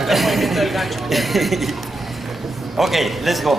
okay, let's go.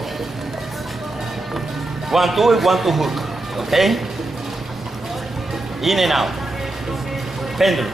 One, two, one, two hook. Okay? In and out. Pendulum.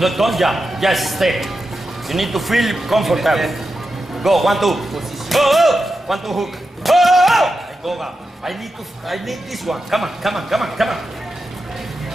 No, don't jump. Just stay. You need to feel comfortable. Go, one, two. Oh, oh. One, two hook. Oh, oh, oh. I go up. I need to, I need this one. Come on, come on, come on, come on.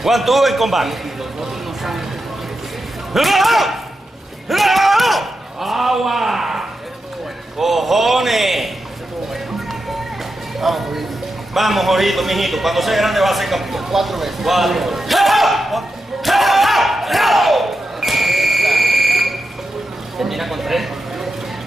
One, two, and come back. ¡Agua! ¡Cojones! Vamos, Jorito, mijito. Cuando sea grande va a ser campeón. Cuatro veces. Cuatro. Termina con tres.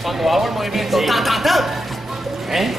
Cuando hago el movimiento, Sí. ta, ta, ta. ¿Eh?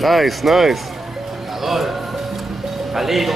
Nice, nice. Calito.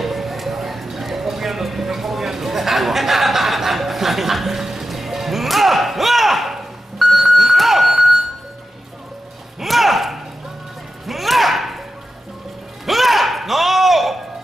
No!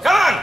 Come on!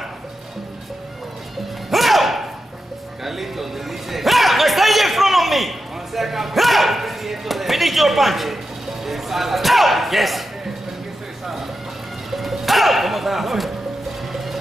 Carlitos le dice, stay in front of me! Finish your punch! Yes! ¿Cómo está?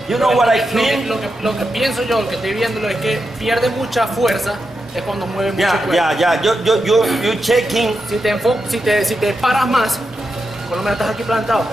You know what I Lo que, feel? lo, que, lo que pienso yo, lo que estoy viendo es que pierde mucha fuerza es cuando mueve mucho Ya, cuerpo. ya, ya. Yo, yo, yo, you checking. Si te, enfo- si, te, si te paras más, por lo menos estás aquí plantado,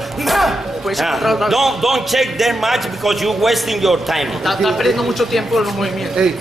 puedes Ah, encontrar otra vez. don't don't check that much because you're wasting your time. Estás estás perdiendo mucho tiempo en los movimientos. Hey,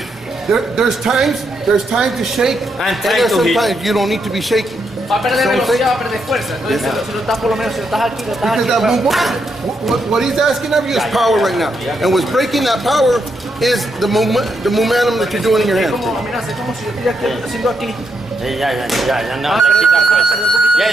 there, there's times, there's time to shake, And and there's to hit. sometimes you don't need to be shaking. Va a perder velocidad, va a perder fuerza. Entonces, si, si lo estás por lo menos, si lo estás aquí, lo estás Because that bueno, movement, what, what he's asking of you is power right now. And what's breaking that power is the moment, the momentum that you're doing in your es hand. Ah, más.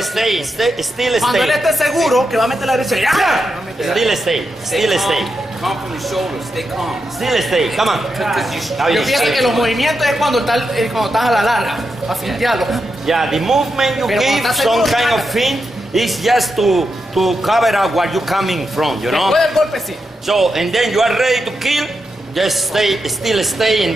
stay, stay, still Cuando él esté seguro que va a meter la derecha, ¡ya! Va a meter- Still stay, still stay, Calm from the shoulders, stay calm. still stay. Come on. Está Yo bien. pienso que los movimientos es cuando, está, eh, cuando estás a la larga, a fintearlo. Yeah, the movement you Pero give, some kind of feint, is just to to cover up where you coming from, you know. Después del golpe sí. So, and then you are ready to kill, just stay, still stay, and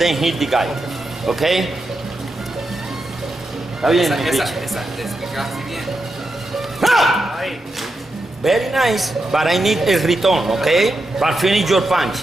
then hit the guy. Okay? Está bien, Esa, mi esa, bitch. esa, te explicaste bien. Ah! Very nice, but I need a return, okay? But finish your punch.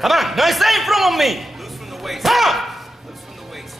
Come on, no stay in front of me! Loose from the waist. Loose from the waist.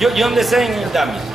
You, you understand, Dami?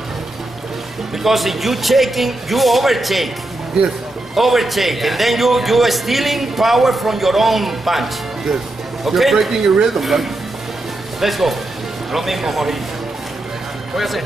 Because if you shaking, you overshake. Yes, overcheck, and then you you are stealing power from your own punch. yes. Okay. You're breaking your rhythm, right? Let's go. Lo mismo, Jorge. Voy a hacer.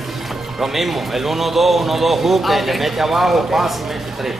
Lo mismo. El 1, 2, 1, 2, hook, Ah, le mete abajo, pasa y mete 3.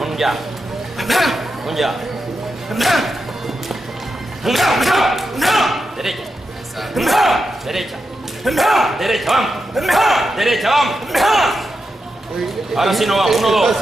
Un ya. Un ya. Derecha. Derecha. Derecha, vamos. Derecha, vamos. Ahora sí no vamos. Uno, dos.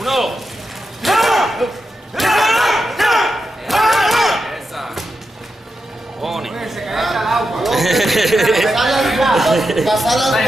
Uno, dos. Pone. Pasar la.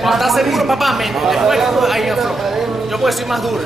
Cuando estás seguro, papá, me, después ahí afloja. Yo puedo decir más duro.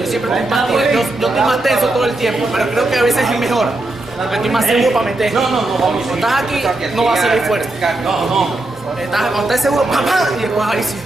Yo siempre estoy más duro. Yo, yo estoy más tenso todo el tiempo, pero creo que a veces es mejor. Porque estoy más seguro para meter. No, no, no, vamos. Cuando estás aquí, no va a salir fuerte. No, no. Estás, cuando estás seguro, papá, y después ahí sí.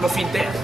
Lo finteas.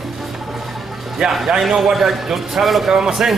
Ya, ya I know what I, you sabe lo que vamos a hacer.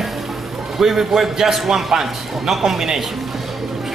We will work just one punch, no combination.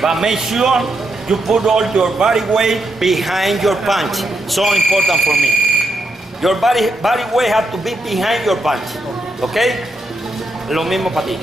But make sure you put all your body weight behind your punch. So important for me. Your body, body weight have to be behind your punch. Okay? Lo mismo para ti.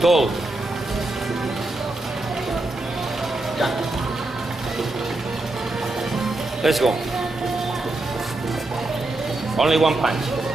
Todo. Let's go. Only one punch.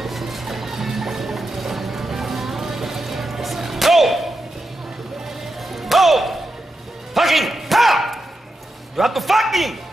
Have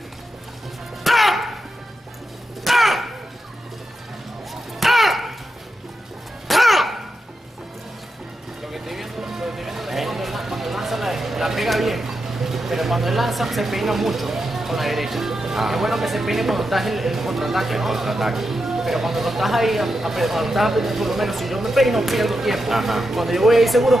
bueno que se peine cuando estás en el contraataque, ¿no? Contraataque. Pero cuando no estás ahí, a- a- cuando estás, por lo menos si yo me peino, pierdo tiempo. Ajá. Cuando yo voy ahí seguro,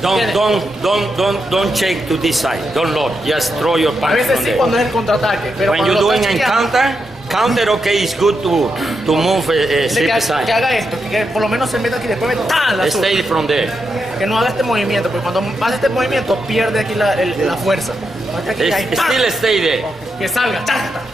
Don't, Tiene. don't, don't, don't, don't shake to this side. Don't load. Just throw your a punch veces from sí there. cuando es el contraataque, pero When cuando you're doing a chequeando, counter, counter, okay, it's good to, to move uh, que, que aside. haga esto, que, que por lo menos se meta aquí después meta ¡tan! la. Stay from there. Que no haga este movimiento, porque cuando hace este movimiento pierde aquí la, el- la fuerza. Still stay there. Que salga.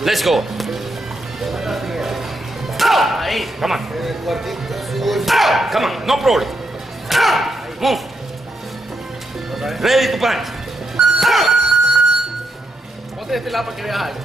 Let's go. Ahí. Come on. Come on. No problem. Move. Ready to punch. Ponte de este lado para que veas algo.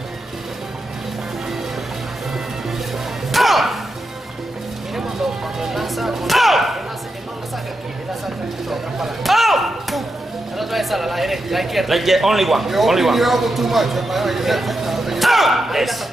Mire cuando, cuando él lanza, cuando él, lanza, él no la saca aquí, él la saca aquí, todo atrás para adelante. Oh! La otra vez sale a la derecha, la izquierda. Like yeah, only one. You're Only one. your elbow too much. La Yes.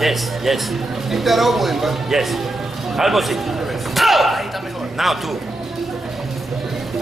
Yes. Yes. Keep that elbow in, bud. Yes. Algo sí. Ahí está mejor. Now two.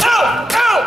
Ow! Ow!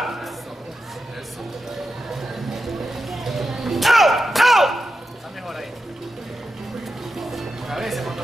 Ow! Ow! Está mejor ahí. A veces cuando...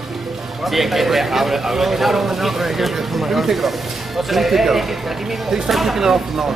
Sí, es que abre, abre. Abre un poquito. Take eh, it eh, off. que aquí mismo... Hey, start taking it off from now on.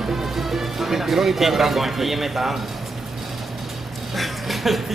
You don't need Sí, to pero con aquí ya me está dando.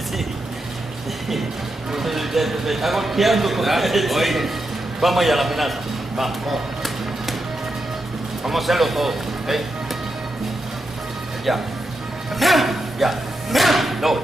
Sí. Te está golpeando con Oye. Vamos allá a la amenaza. Vamos. Vamos a hacerlo todo. ¿ok? Ya. Ya. No.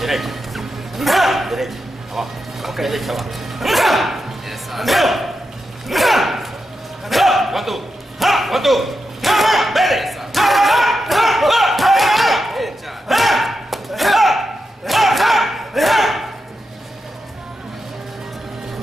Derecha. Derecha. Abajo. Derecha abajo. One, two. Vete.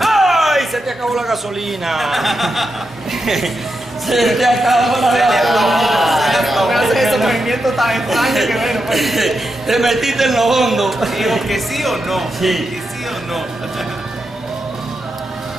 ¡Ay! Se te acabó la gasolina. se te acabó la gasolina. Me hace ese movimiento tan extraño que bueno, pues... Te metiste en lo hondo. Digo que sí o no. Sí. Que sí o no.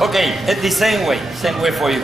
Okay, it's the same way, same way for you.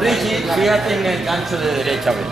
Richie, fíjate en el gancho de derecha, ven.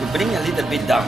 You bring a little bit down.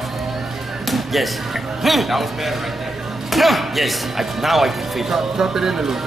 Yes. That was better right there. Yes, I, now I can feel it. Drop, drop it in ah, ah. a little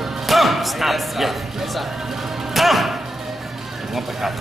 bit. Snap, Yes, yes. Exacto. Vamos para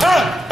ah.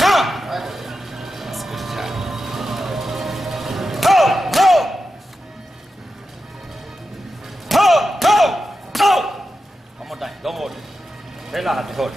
Relájate, Jorge.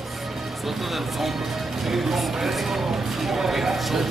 Suelto de los hombros.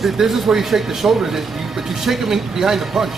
Th- This is where you shake the shoulder, but you shake them in, behind the punch.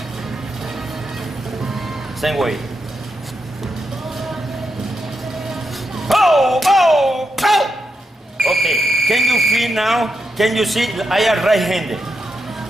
Same way. Oh, oh, oh! Okay, can you feel now? Can you see? I am right-handed,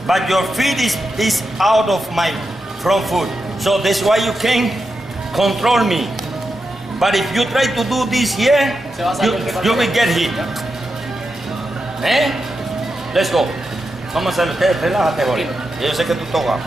but your feet is, is out of my front foot. So that's why you can control me. But if you try to do this here, Se va a you, you will get hit. ¿Eh? Let's go. Vamos a hacerlo. Te- Relájate, Jorge. Yo sé que tú tocas.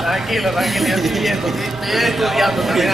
Tranquilo, tranquilo, yo estoy viendo, estoy estudiando también.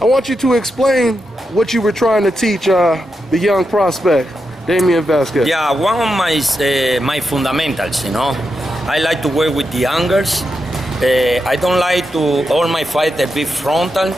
I want you to explain what you were trying to teach uh, the young prospect, Damien Vasquez. Yeah, one of my uh, my fundamentals, you know, I like to work with the angles. Uh, I don't like to all my fighters be frontal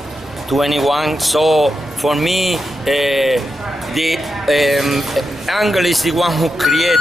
to anyone. So for me, uh, the um, angle is the one who create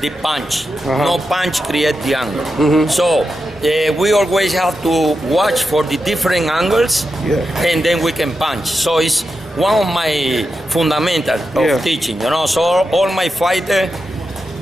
the punch. No punch create the angle. So uh, we always have to watch for the different angles, Yeah. and then we can punch. So it's one of my fundamental of Yeah. teaching. You know, so all, all my fighter,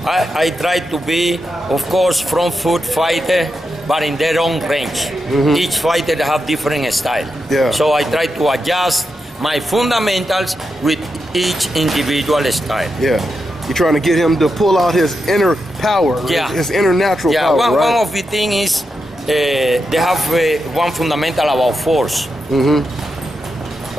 I, I try to be, of course, front foot fighter, but in their own range. Each fighter have different style. Yeah. So I try to adjust my fundamentals with each individual style. Yeah. You're trying to get him to pull out his inner power, Yeah. his, his inner natural Yeah, power, one, right? one of the thing is uh, they have uh, one fundamental about force. Mm-hmm.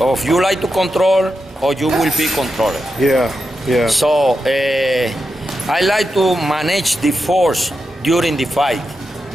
Of you like to control or you will be controlled. yeah, yeah. So uh, I like to manage the force during the fight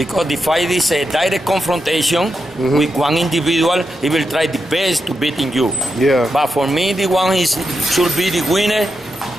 because the fight is a direct confrontation with one individual. He will try the best to beating you. Yeah. But for me, the one is should be the winner.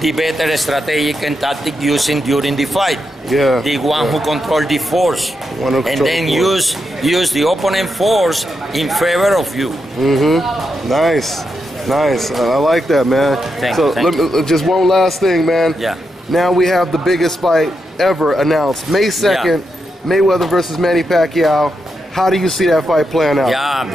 The better strategic and tactic using during the fight. Yeah, The one who control the force. And then the use use the opponent force in favor of you. Mm-hmm. Nice, nice. I like that, man. Thank- so let me, uh, just one last thing, man. Yeah. Now we have the biggest fight ever announced, May second, Mayweather versus Manny Pacquiao. How do you see that fight playing out? Yeah,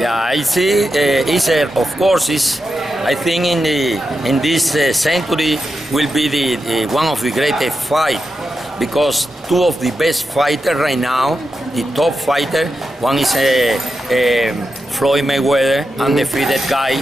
yeah, I see. Uh, it's a, of course, it's, I think in the in this uh, century will be the, the one of the greatest fight because two of the best fighters right now, the top fighter, one is uh, um Floyd Mayweather, undefeated guy,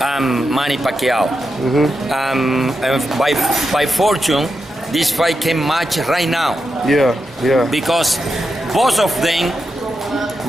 and Manny Pacquiao. Um, and by by fortune, this fight can match right now Yeah, yeah, because both of them,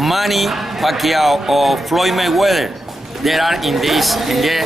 Manny Pacquiao or Floyd Mayweather, they are in this, in there,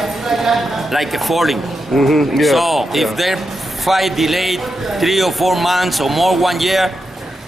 like falling. Mm-hmm, yeah. so if yeah. their fight delayed three or four months or more, one year,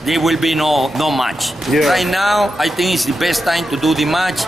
there will be no no match. Yeah. Right now, I think it's the best time to do the match.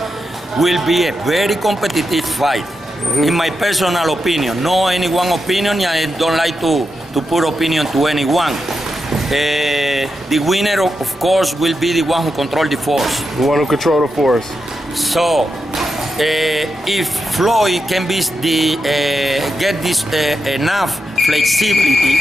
Will be a very competitive fight. Mm-hmm. In my personal opinion, no anyone opinion. I don't like to, to put opinion to anyone. Uh, the winner, of course, will be the one who control the force. the one who control the force. So, uh, if Floyd can be the uh, get this uh, enough flexibility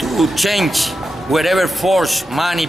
to change whatever force Manny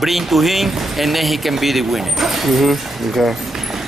bring to him, and then he can be the winner. Okay,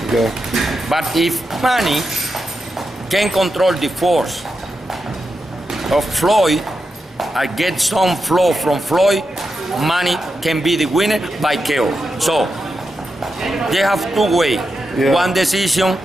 okay. But if Manny can control the force of Floyd, I get some flow from Floyd, Manny can be the winner by KO. So they have two way. Yeah. One decision,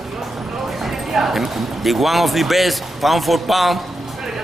the- one of the best, pound for pound,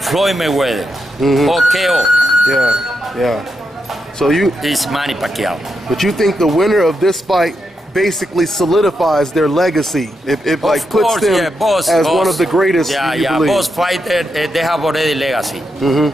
Floyd Mayweather. Mm-hmm. Or KO Yeah, yeah. So you, is Manny Pacquiao. but you think the winner of this fight basically solidifies their legacy? If, if like puts course, them yeah, as one of the greatest. Yeah, yeah, believe? boss fighter. Uh, they have already legacy.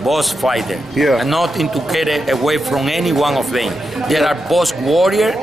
Boss fighter. Mm-hmm. Yeah. And nothing to get away from any one of them. There are boss warrior.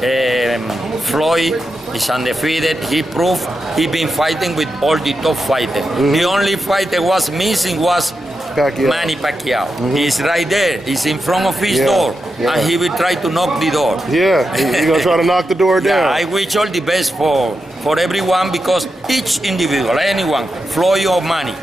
Um, Floyd is undefeated. He proved he been fighting with all the top fighters. The only fighter that was missing was Mm-hmm. Pacquiao. Mm-hmm. Manny Pacquiao. He's right there. He's in front of his Yeah, door, yeah. and he will try to knock the door. Yeah, you're gonna try to knock the door Yeah, down. I wish all the best for for everyone because each individual, anyone, Floyd or Manny,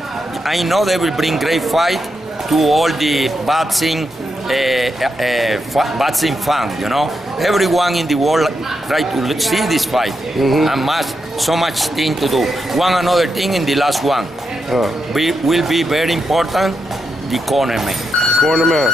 I know they will bring great fight to all the boxing, uh, uh, fa- boxing fan. You know, everyone in the world try to see this fight and much so much thing to do. One another thing in the last one be, will be very important. The corner man. Corner man.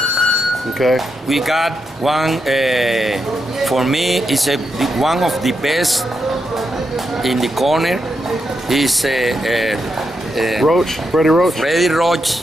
Okay. We got one uh, for me is a one of the best in the corner. Is uh, uh, uh, Roach, Freddie Roach. Freddie Roach.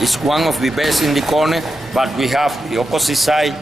Is one of the best in the corner, but we have the opposite side.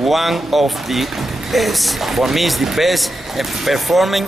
One of the best for me is the best performing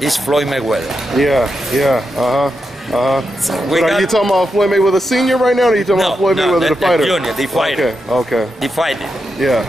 is Floyd Mayweather. Yeah, yeah. Uh huh. Uh we are you talking about Floyd Mayweather Senior right now, or are you talking No, about Floyd no, Mayweather the- the, the fighter? junior, the fighter. Okay. Okay. the fighter. Yeah.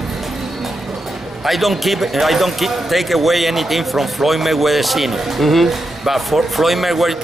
I don't keep, I don't keep, take away anything from Floyd Mayweather Senior. Mm-hmm. But for Floyd Mayweather,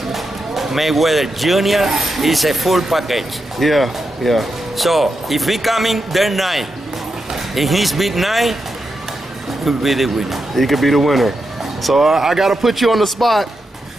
Mayweather Junior is a full package. Yeah. Yeah. So if he coming their night, in his big night, he will be the winner. He could be the winner. So uh, I got to put you on the spot.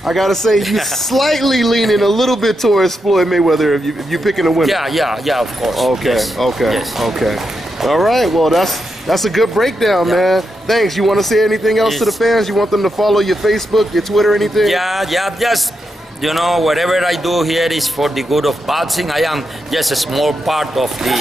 I got to say you slightly leaning a little bit towards Floyd Mayweather if you if you picking a winner. Yeah, yeah, yeah, of course. Okay. Yes, Okay. Yes. Okay. All right. Well, that's that's a good breakdown, Yeah. man. Thanks. You want to say anything else to the fans? You want them to follow your Facebook, your Twitter, anything? Yeah, yeah, just you know, whatever I do here is for the good of boxing. I am just a small part of the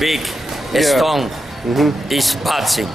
big Yeah. Stone is boxing.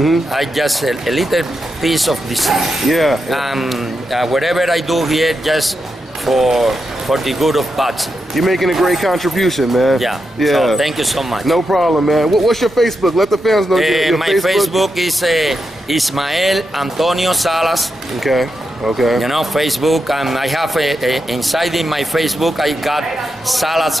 I just a, a little piece of this. Yeah. Um, uh, whatever I do here, just for for the good of boxing. You're making a great contribution, man. Yeah. Yeah. So thank you so much. no problem, man. What, what's your Facebook? Let the fans know your, Uh, your my Facebook, is uh, Ismael Antonio Salas. Okay. Okay. You know, Facebook, and I have a, a, inside in my Facebook, I got Salas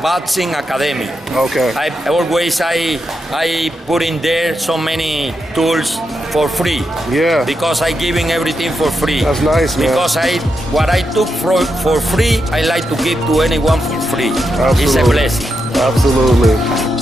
Boxing Academy. Okay. I always I I put in there so many tools for free. Yeah. Because I giving everything for free. That's nice, man. Because I what I took for for free, I like to give to anyone for free. It's a Absolutely. blessing. Absolutely.